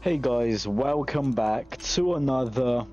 Hey guys, welcome back to another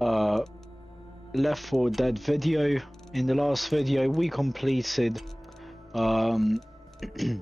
uh, Left 4 Dead video. In the last video we completed um,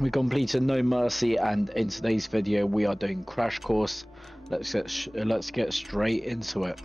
we completed No Mercy and in today's video we are doing Crash Course. Let's get let's get straight into it.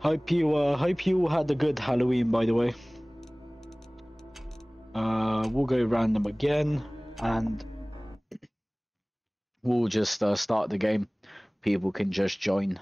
Hope you uh, hope you all had a good Halloween by the way. Uh, we'll go random again and we'll just uh, start the game. People can just join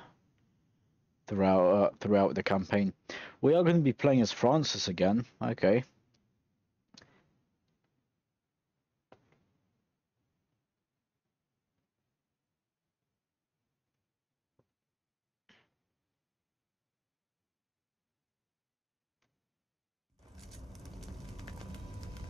throughout uh, throughout the campaign. We are going to be playing as Francis again. Okay.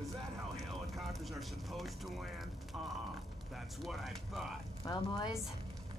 Is that how helicopters are supposed to land? Uh-uh. That's what I thought. Well, boys,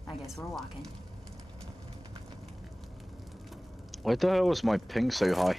I guess we're walking. Why the hell was my ping so high?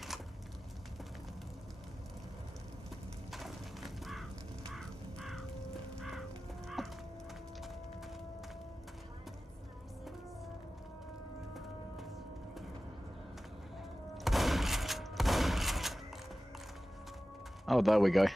Oh, there we go.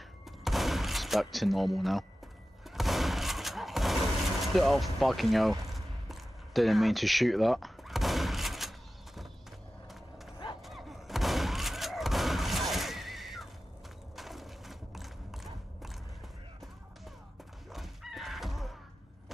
It's back to normal now. Oh, fucking hell. Didn't mean to shoot that.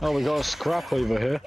Oh, we got a scrap over here.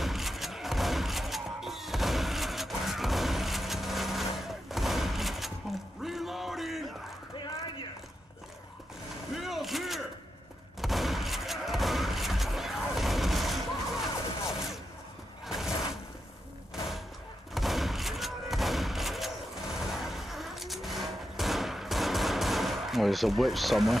Oh, there's a witch somewhere.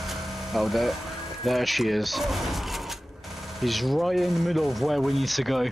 Oh, there, there she is. He's right in the middle of where we need to go.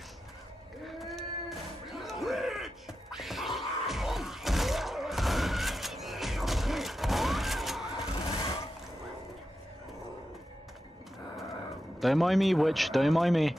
Don't mind me, witch. Don't mind me.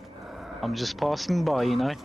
I'm just passing by, you know.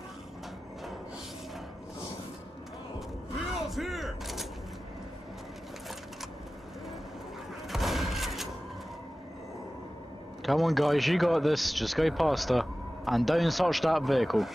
Bill's here! Come on, guys. You got this. Just go past her. And don't touch that vehicle.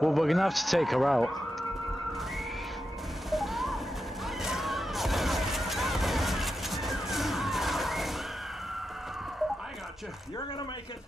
Well, we're gonna have to take her out. I got you. You're gonna make it.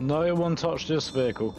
No one touch this vehicle.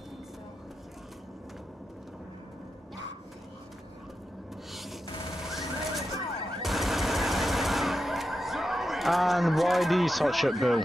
Why do you touch it, Bill?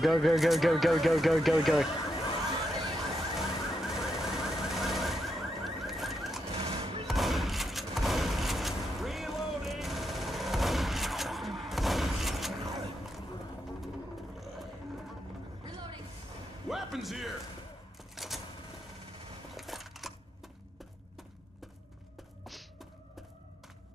Go, go, go, go, go, go, go, go, go.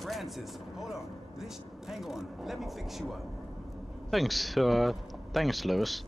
Francis, hold on. This, hang on. Let me fix you up. Thanks, uh, thanks, Louis.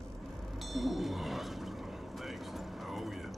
Thanks. I owe you.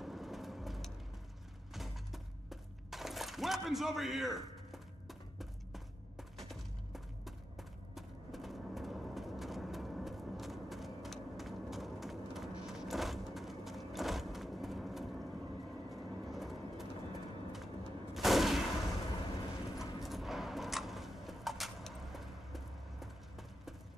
Weapons over here!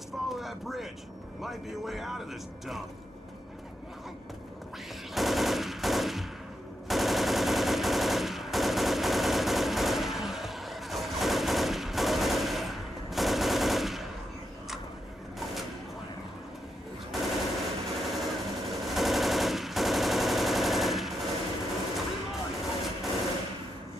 Let's follow that bridge. Might be a way out of this dump.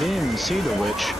Didn't even see the witch.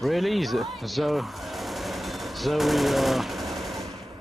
Really? Z- Zoey, Zoey, uh,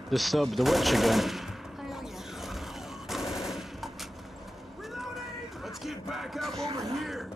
disturbed the witch again. I owe ya. Reloading! Let's get back up over here.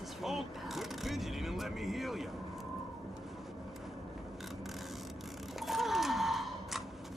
This Oh, road path. quit fidgeting and let me heal you.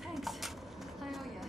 Thanks. I owe ya.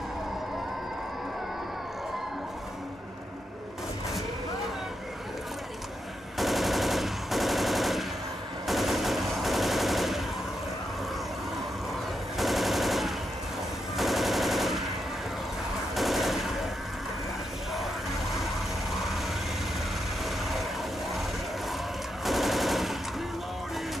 Reloading!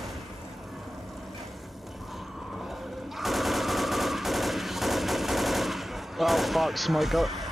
Oh fuck, Smoker. Reloading!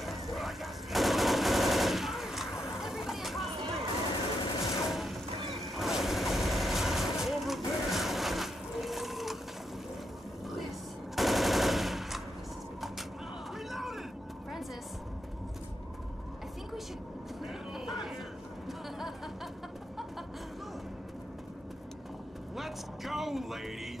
Ladies!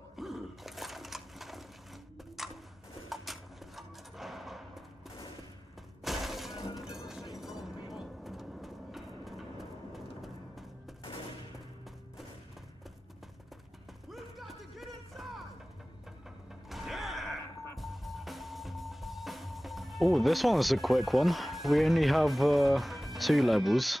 Oh, this one is a quick one. We only have uh, two levels.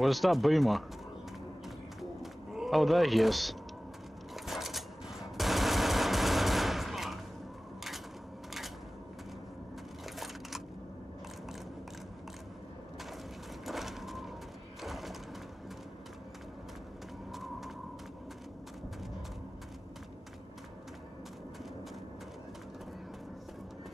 Where's that boomer? Oh, there he is.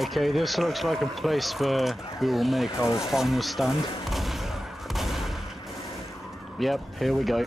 Okay, this looks like a place where we will make our final stand. Yep, here we go.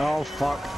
Oh, fuck.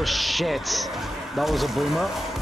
Oh, shit. That was a boomer.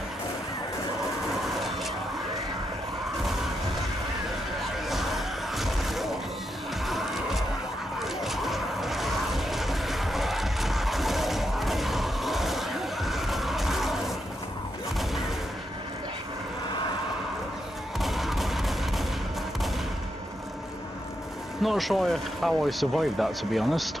Not sure how I survived that, to be honest.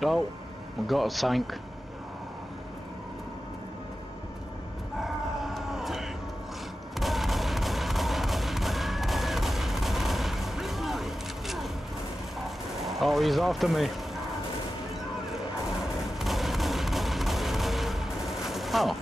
Oh, we got a tank. After me. Oh.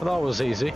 Well, that was easy.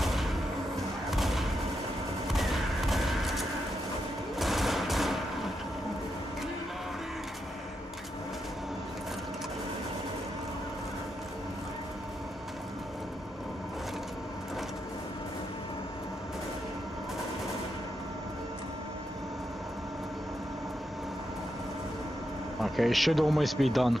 Okay, it should almost be done.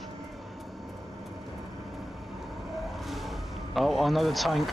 Oh, another tank.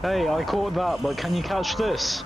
Hey, I caught that, but can you catch this?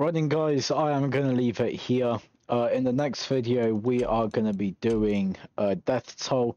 Right then guys, I am going to leave it here. Uh, in the next video, we are going to be doing uh, Death Toll.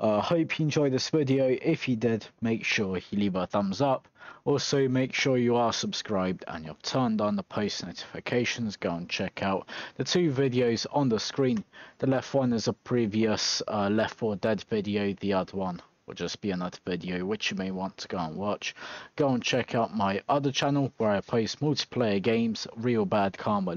Uh, hope you enjoyed this video. If you did, make sure you leave a thumbs up. Also, make sure you are subscribed and you've turned on the post notifications. Go and check out the two videos on the screen. The left one is a previous uh, Left 4 Dead video. The other one will just be another video which you may want to go and watch. Go and check out my other channel where I post multiplayer games. Real Bad Karma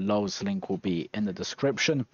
LOL's link will be in the description.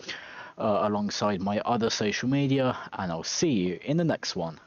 Uh, alongside my other social media and I'll see you in the next one.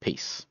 Peace.